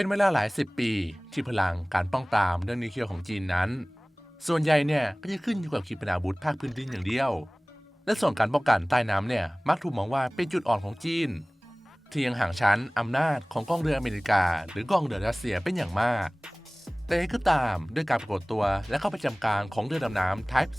เป็นเวลาหลายสิบปีที่พลังการป้องปรามเรื่องนิวเคลียร์ของจีนนั้น ส่วนใหญ่เนี่ยก็จะขึ้นอยู่กับขีปนาวุธภาคพื้นดินอย่างเดียว และส่วนการป้องกันใต้น้ำเนี่ยมักถูกมองว่าเป็นจุดอ่อนของจีน ที่ยังห่างชั้นอำนาจของกองเรืออเมริกา หรือกองเรือรัสเซียเป็นอย่างมาก แต่ก็ตามด้วยการปรากฏตัวและเข้าประจำการของเรือดำน้ำ Type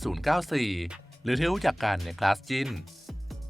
094 หรือที่รู้จักกันในคลาสจิน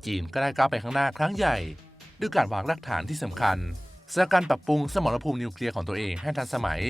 จีนก็ได้ก้าวไปข้างหน้าครั้งใหญ่ ด้วยการวางรากฐานที่สำคัญ สำหรับการปรับปรุงสมรภูมินิวเคลียร์ของตัวเองให้ทันสมัย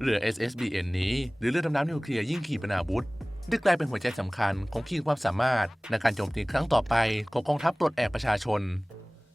เรือ SSBN นี้ หรือเรือดำน้ำนิวเคลียร์ยิ่งขีปนาวุธได้กลายเป็นหัวใจสำคัญของขีดความสามารถในการโจมตีครั้งต่อไปของกองทัพปลดแอกประชาชน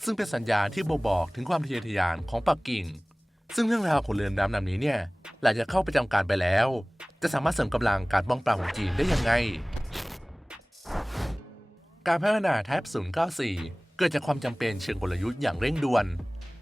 ซึ่งเป็นสัญญาณที่บ่งบอกถึงความทะเยอทะยานของปักกิ่ง ซึ่งเรื่องราวของเรือดำน้ำนี้เนี่ยหลังจากเข้าประจำการไปแล้ว จะสามารถเสริมกำลังการป้องปรามของจีนได้ยังไง การพัฒนา Type 094 เกิดจากความจำเป็นเชิงกลยุทธ์อย่างเร่งด่วน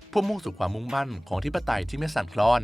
เพื่อมุ่งสู่ความมุ่งมั่นของที่ปไตยที่ไม่สั่นคลอน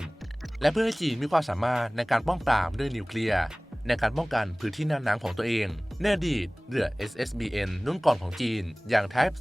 และเพื่อให้จีนมีความสามารถในการป้องปรามด้วยนิวเคลียร์ในการป้องกันพื้นที่น่านน้ำของตัวเองในอดีตเรือ SSBN รุ่นก่อนของจีน อย่าง Type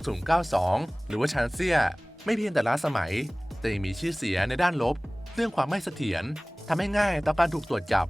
092 หรือว่าชานเซีย ไม่เพียงแต่ล้าสมัย แต่ยังมีชื่อเสียในด้านลบ เรื่องความไม่เสถียรทำให้ง่ายต่อการถูกตรวจจับ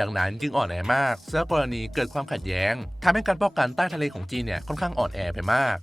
ดังนั้นจึงอ่อนแอมากเสื้อกรณีเกิดความขัดแย้งทำให้การป้องกันใต้ทะเลของจีนเนี่ยค่อนข้างอ่อนแอไปมาก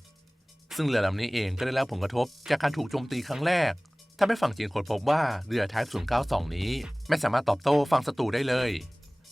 ซึ่งเรือลำนี้เองก็ได้รับผลกระทบจากการถูกโจมตีครั้งแรกทำให้ฝั่งจีนค้นพบว่าเรือ Type 092 นี้ ไม่สามารถตอบโต้ฝั่งศัตรูได้เลย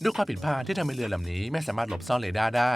ด้วยความผิดพลาดที่ทำให้เรือลำนี้ไม่สามารถหลบซ่อนเรดาร์ได้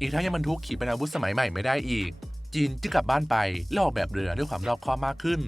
อีกทั้งยังบรรทุกขีปนาวุธสมัยใหม่ไม่ได้อีก จีนจึงกลับบ้านไปและออกแบบเรือด้วยความรอบคอบมากขึ้น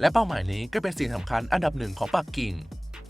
และเป้าหมายนี้ก็เป็นสิ่งสำคัญอันดับหนึ่งของปักกิ่ง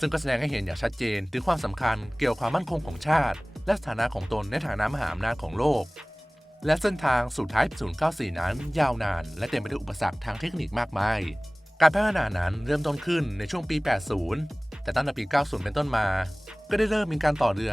ซึ่งก็แสดงให้เห็นอย่างชัดเจนถึงความสำคัญเกี่ยวกับความมั่นคงของชาติ และสถานะของตนในฐานะมหาอำนาจของโลก และเส้นทางสู่ Type 094 นั้นยาวนาน และเต็มไปด้วยอุปสรรคทางเทคนิคมากมาย การพัฒนานั้นเริ่มต้นขึ้นในช่วงปี 80 แต่ตั้งแต่ปี 90 เป็นต้นมา ก็ได้เริ่มมีการต่อเรือ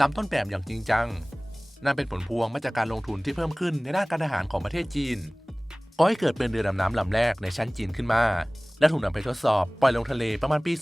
ลำต้นแบบอย่างจริงจัง นั่นเป็นผลพวงมาจากการลงทุนที่เพิ่มขึ้นในด้านการทหารของประเทศจีนก่อให้เกิดเป็นเรือดำน้ำลำแรกในชั้นจีนขึ้นมา และถูกนำไปทดสอบปล่อยลงทะเลประมาณปี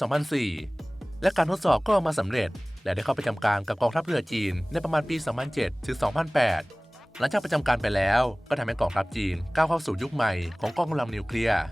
2004 และการทดสอบก็ออกมาสำเร็จ และได้เข้าไปจำการกับกองทัพเรือจีนในประมาณปี 2007 ถึง 2008 หลังจากประจำการไปแล้วก็ทำให้กองทัพจีนก้าวเข้าสู่ยุคใหม่ของกองกำลังนิวเคลียร์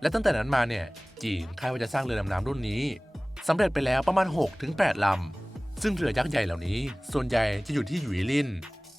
และตั้งแต่นั้นมาเนี่ยจีนคาดว่าจะสร้างเรือดำน้ำรุ่นนี้สำเร็จไปแล้วประมาณ 6-8ลำซึ่งเรือยักษ์ใหญ่เหล่านี้ ส่วนใหญ่จะอยู่ที่หยุยลิน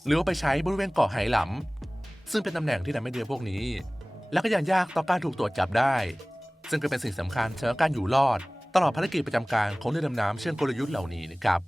หรือว่าไปใช้บริเวณเกาะไหหลำซึ่งเป็นตำแหน่งที่ทำให้เรือพวกนี้ และก็ยังยากต่อการถูกตรวจจับได้ ซึ่งก็เป็นสิ่งสำคัญสำหรับการอยู่รอด ตลอดภารกิจประจำการของเรือดำน้ำเชิงกลยุทธ์เหล่านี้นะครับ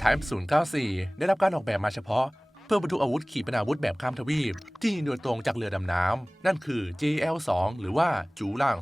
Type 094 ได้รับการออกแบบมาเฉพาะ เพื่อบรรทุกอาวุธขีปนาวุธแบบข้ามทวีป ที่ยิงโดยตรงจากเรือดำน้ำนั่นคือ JL2 หรือว่าจูล่าง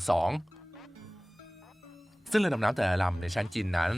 2 ซึ่งเรือดำน้ำแต่ละลำในชั้นจีนนั้น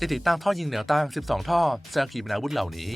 จะติดตั้งท่อยิงแนวตั้ง 12 ท่อสำหรับขีปนาวุธเหล่านี้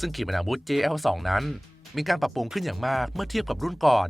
ซึ่งขีปนาวุธ JL2 นั้น มีการปรับปรุงขึ้นอย่างมากเมื่อเทียบกับรุ่นก่อน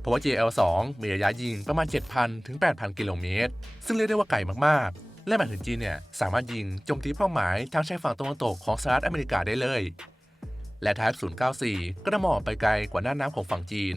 เพราะว่า JL2 มีระยะยิงประมาณ 7,000 ถึง 8,000 กิโลเมตร ซึ่งเรียกได้ว่าไกลมาก ๆ และหมายถึงจีนเนี่ย สามารถยิงโจมตีเป้าหมายทางชายฝั่งตะวันตกของสหรัฐอเมริกาได้เลย และ Type 094 ก็ได้มองออกไปไกลกว่าน่านน้ำของฝั่งจีน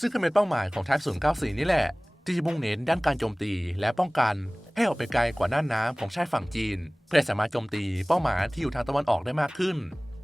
ซึ่งเป็นเป้าหมายของ Type 094 นี่แหละ ที่จะมุ่งเน้นด้านการโจมตีและป้องกัน ให้ออกไปไกลกว่าน่านน้ำของชายฝั่งจีน เพื่อสามารถโจมตีเป้าหมายที่อยู่ทางตะวันออกได้มากขึ้น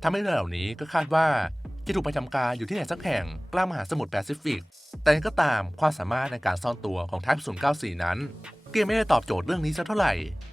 ทำให้เรือเหล่านี้ก็คาดว่าจะถูกประจำการอยู่ที่ไหนสักแห่งกลางมหาสมุทรแปซิฟิก แต่ก็ตามความสามารถในการซ่อนตัวของ Type 094 นั้นก็ยังไม่ได้ตอบโจทย์เรื่องนี้สักเท่าไหร่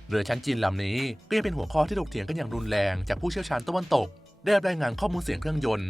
เรือชั้นจีนลำนี้ก็ยังเป็นหัวข้อที่ถกเถียงกันอย่างรุนแรงจากผู้เชี่ยวชาญตะวันตก ได้รับรายงานข้อมูลเสียงเครื่องยนต์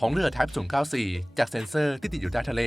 ของเรือ Type 094 จากเซ็นเซอร์ที่ติดอยู่ใต้ทะเล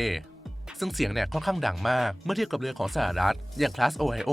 ซึ่งเสียงเนี่ยค่อนข้างดังมากเมื่อเทียบกับเรือของสหรัฐ อย่างคลาสโอไฮโอ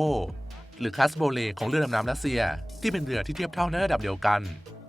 หรือคลาสโบเลของเรือดำน้ำรัสเซีย ที่เป็นเรือที่เทียบเท่าในระดับเดียวกัน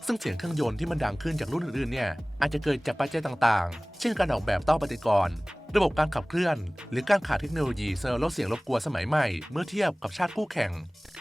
ซึ่งเสียงเครื่องยนต์ที่มันดังขึ้นจากรุ่นอื่นๆเนี่ยอาจจะเกิดจากปัจจัยต่างๆ เช่นการออกแบบเต้าปฏิกรณ์ ระบบการขับเคลื่อน หรือการขาดเทคโนโลยีเซอร์ลดเสียงรบกวนสมัยใหม่ เมื่อเทียบกับชาติคู่แข่ง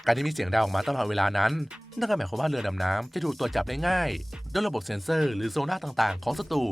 การที่มีเสียงดังออกมาตลอดเวลานั้นนั่นก็หมายความว่าเรือดำน้ำจะถูกตรวจจับได้ง่ายด้วยระบบเซ็นเซอร์หรือโซน่าต่างๆ ของศัตรู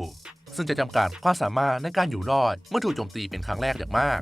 ซึ่งจะจำกัดความสามารถในการอยู่รอด เมื่อถูกโจมตีเป็นครั้งแรกอย่างมาก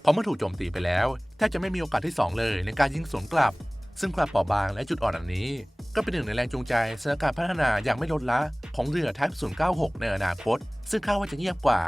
เพราะเมื่อถูกโจมตีไปแล้วแทบจะไม่มีโอกาสที่สองเลยในการยิงสวนกลับ ซึ่งความเปราะบางและจุดอ่อนอันนี้ ก็เป็นหนึ่งในแรงจูงใจสำหรับการพัฒนาอย่างไม่ลดละของเรือ Type 096 ในอนาคต ซึ่งคาดว่าจะเงียบกว่า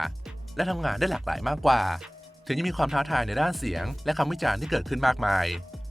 และทำงานได้หลากหลายมากกว่า ถึงจะมีความท้าทายในด้านเสียง และคำวิจารณ์ที่เกิดขึ้นมากมาย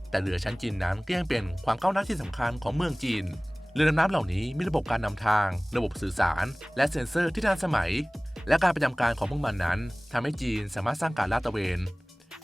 แต่เรือชั้นจีนนั้นก็ยังเป็นความก้าวหน้าที่สำคัญของเมืองจีนเรือดำน้ำเหล่านี้มีระบบการนำทาง ระบบสื่อสาร และเซ็นเซอร์ที่ทันสมัย และการประจำการของพวกมันนั้นทำให้จีนสามารถสร้างการลาดตระเวน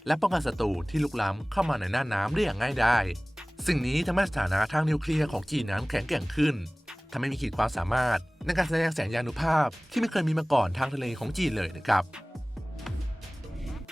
และป้องกันศัตรูที่ลุกล้ำเข้ามาในหน้าน้ำได้อย่างง่ายไดายสิ่งนี้ทำให้สถานะทางนิวเคลียร์ของจีนนั้นแข็งแกร่งขึ้น ทำให้มีขีดความสามารถในการแสดงแสงยานุภาพที่ไม่เคยมีมาก่อนทางทะเลของจีนเลยนะครับ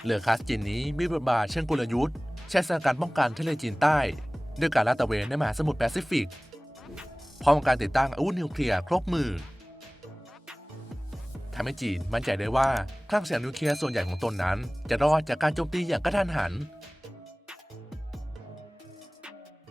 เรือคาสจีนนี้มีบทบาทเชิงกลยุทธ์ใช้สถานการณ์ป้องกันทะเลจีนใต้ ด้วยการลาดตระเวนในมหาสมุทรแปซิฟิกพร้อมกับการติดตั้งอาวุธนิวเคลียร์ครบมือทำให้จีนมั่นใจได้ว่าคลังเสียงนิวเคลียร์ส่วนใหญ่ของตนนั้น จะรอดจากการโจมตีอย่างกระทันหัน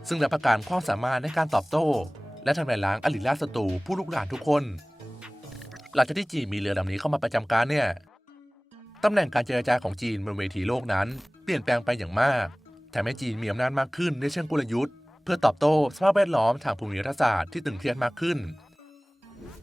ซึ่งรับประกันความสามารถในการตอบโต้ และทำลายล้างอริราชศัตรูผู้ลุกรานทุกคน หลังจากที่จีนมีเรือลำนี้เข้ามาประจำการเนี่ยตำแหน่งการเจรจาของจีนบนเวทีโลกนั้น เปลี่ยนแปลงไปอย่างมากทำให้จีนมีอำนาจมากขึ้นในเชิงกลยุทธ์เพื่อตอบโต้สภาพแวดล้อมทางภูมิรัฐศาสตร์ที่ตึงเครียดมากขึ้น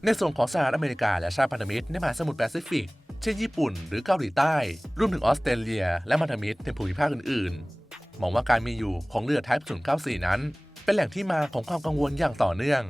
ในส่วนของสหรัฐอเมริกาและชาติพันธมิตรในมหาสมุทรแปซิฟิก เช่นญี่ปุ่นหรือเกาหลีใต้รวมถึงออสเตรเลีย และพันธมิตรในภูมิภาคอื่นๆมองว่าการมีอยู่ของเรือ Type 094 นั้น เป็นแหล่งที่มาของความกังวลอย่างต่อเนื่อง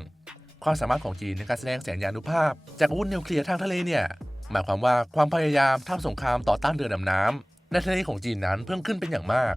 ความสามารถของจีนในการแสดงแสงยานุภาพ จากอาวุธนิวเคลียร์ทางทะเลเนี่ยหมายความว่าความพยายามทำสงครามต่อต้านเรือดำน้ำในทะเลของจีนนั้นเพิ่มขึ้นเป็นอย่างมาก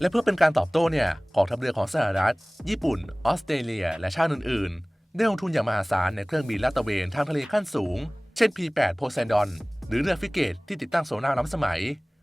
และเพื่อเป็นการตอบโต้เนี่ยกองทัพเรือของสหรัฐ ญี่ปุ่น ออสเตรเลีย และชาติอื่นๆ ได้ลงทุนอย่างมหาศาลในเครื่องบินลาดตระเวนทางทะเลขั้นสูง เช่น P8 Poseidon หรือเรือฟิเกตที่ติดตั้งโซน่าร์ล้ำสมัย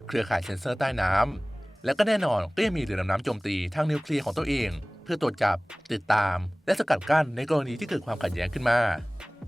เครือข่ายเซ็นเซอร์ใต้น้ำและก็แน่นอนก็ยังมีเรือดำน้ำโจมตีทางนิวเคลียร์ของตัวเอง พื่อตรวจจับติดตาม และสกัดกั้นในกรณีที่เกิดความขัดแย้งขึ้นมา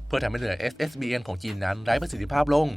เพื่อทำให้เรือ SSBN ของจีนนั้นไร้ประสิทธิภาพลง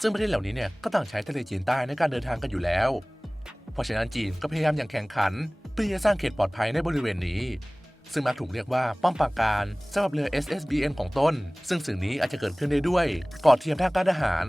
ซึ่งประเทศเหล่านี้เนี่ยก็ต่างใช้ทะเลจีนใต้ในการเดินทางกันอยู่แล้ว เพราะฉะนั้นจีนก็พยายามอย่างแข่งขันเพื่อจะสร้างเขตปลอดภัยในบริเวณนี้ ซึ่งมักถูกเรียกว่าป้อมปราการสำหรับเรือ SSBN ของต้น ซึ่งสิ่งนี้อาจจะเกิดขึ้นได้ด้วยกอดเทียมทางการทหาร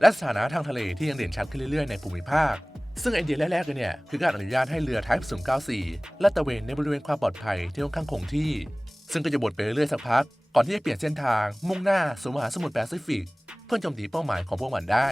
และสถานะทางทะเลที่ยังเด่นชัดขึ้นเรื่อยๆในภูมิภาค ซึ่งไอเดียแรกๆเลยเนี่ยคือการอนุญาตให้เรือ Type 094ลาดตระเวนในบริเวณความปลอดภัยที่ค่อนข้างคงที่ ซึ่งก็จะบดไปเรื่อยๆสักพัก ก่อนที่จะเปลี่ยนเส้นทาง มุ่งหน้าสู่มหาสมุทรแปซิฟิก เพื่อโจมตีเป้าหมายของพวกมันได้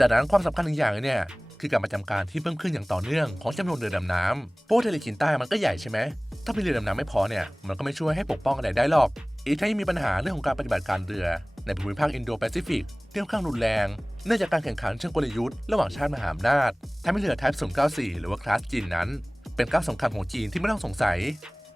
ดังนั้นความสำคัญหนึ่งอย่างเลยเนี่ยคือการประจำการที่เพิ่มขึ้นอย่างต่อเนื่องของจำนวนเรือดำน้ำเพราะว่าทะเลจีนใต้มันก็ใหญ่ใช่ไหมถ้ามีเรือดำน้ำไม่พอเนี่ยมันก็ไม่ช่วยให้ปกป้องอะไรได้หรอก อีกทั้งยังมีปัญหาเรื่องของการปฏิบัติการเรือ ในภูมิภาคอินโดแปซิฟิกที่ค่อนข้างรุนแรง เนื่องจากการแข่งขันเชิงกลยุทธ์ระหว่างชาติมหาอำนาจทำให้เรือ Type 094 หรือว่าคลาสจีนนั้น เป็นก้าวสำคัญของจีนที่ไม่ต้องสงสัย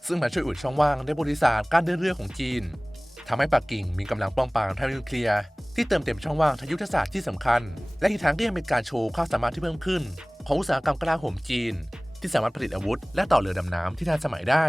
ซึ่งมันช่วยอุดช่องว่างในบริษัทการเดินเรือของจีนทำให้ปักกิ่งมีกำลังป้องปรามทางนิวเคลียร์ที่เติมเต็มช่องว่างทางยุทธศาสตร์ที่สำคัญ และอีกทางก็ยังเป็นการโชว์ความสามารถที่เพิ่มขึ้น ของอุตสาหกรรมกลาโหมจีน ที่สามารถผลิตอาวุธ และต่อเรือดำน้ำที่ทันสมัยได้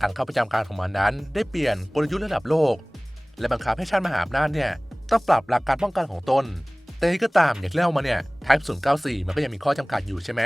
การเข้าประจำการของมันนั้น ได้เปลี่ยนกลยุทธ์ระดับโลก และบังคับให้ชาติมหาอำนาจเนี่ยต้องปรับหลักการป้องกันของตน แต่ยังไงก็ตามอย่างที่เล่ามาเนี่ย Type 094 มันก็ยังมีข้อจำกัดอยู่ใช่ไหม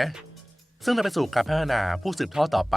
ซึ่งนำไปสู่การพัฒนาผู้สืบทอดต่อไป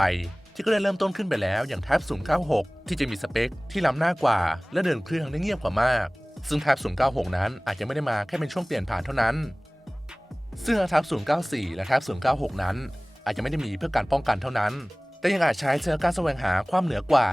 ที่ก็ได้เริ่มต้นขึ้นไปแล้วอย่าง Type 096 ที่จะมีสเปคที่ล้ำหน้ากว่า และเดินเครื่องได้เงียบกว่ามาก ซึ่ง Type 096 นั้นอาจจะไม่ได้มาแค่เป็นช่วงเปลี่ยนผ่านเท่านั้น ซึ่ง Type 094 และ Type 096 นั้น อาจจะไม่ได้มีเพื่อการป้องกันเท่านั้น แต่ยังอาจใช้เพื่อการแสวงหาความเหนือกว่า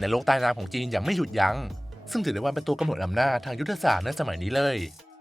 ในโลกใต้น้ำของจีนอย่างไม่หยุดยัง้ง ซึ่งถือได้ว่าเป็นตัวกำหนดอำนาจทางยุทธศาสตร์ในสมัยนี้เลย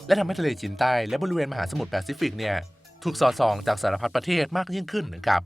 และทำให้ทะเลจีนใต้และบริเวณมหาสมุทรแปซิฟิกเนี่ยถูกสอดส่องจากสารพัดประเทศมากยิ่งขึ้นนะครับ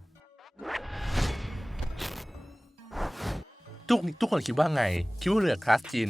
ทุกทุกคนคิดว่าไง คิดว่าเรือคลาสจีน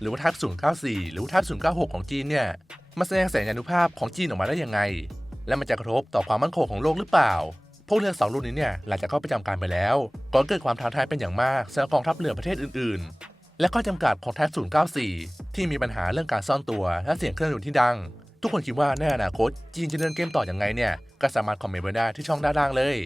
หรือว่าทัพ094 หรือว่าทัพ096 ของจีนเนี่ยมาแสดงแสงยานุภาพของจีนออกมาได้ยังไง และมันจะกระทบต่อความมั่นคงของโลกหรือเปล่า พวกเรือสองรุ่นนี้เนี่ยหลังจากเข้าประจำการไปแล้ว ก็เกิดความท้าทายเป็นอย่างมากสำหรับกองทัพเรือประเทศอื่น และข้อจำกัดของทัพ094 ที่มีปัญหาเรื่องการซ่อนตัวและเสียงเครื่องยนต์ที่ดัง ทุกคนคิดว่าในอนาคตจีนจะเดินเกมต่ออย่างไงเนี่ย ก็สามารถคอมเมนต์ไว้ได้ที่ช่องด้านล่างเลย